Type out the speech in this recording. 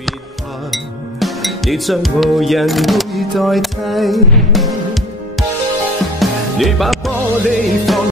别怕你将无人会代替。你把玻璃放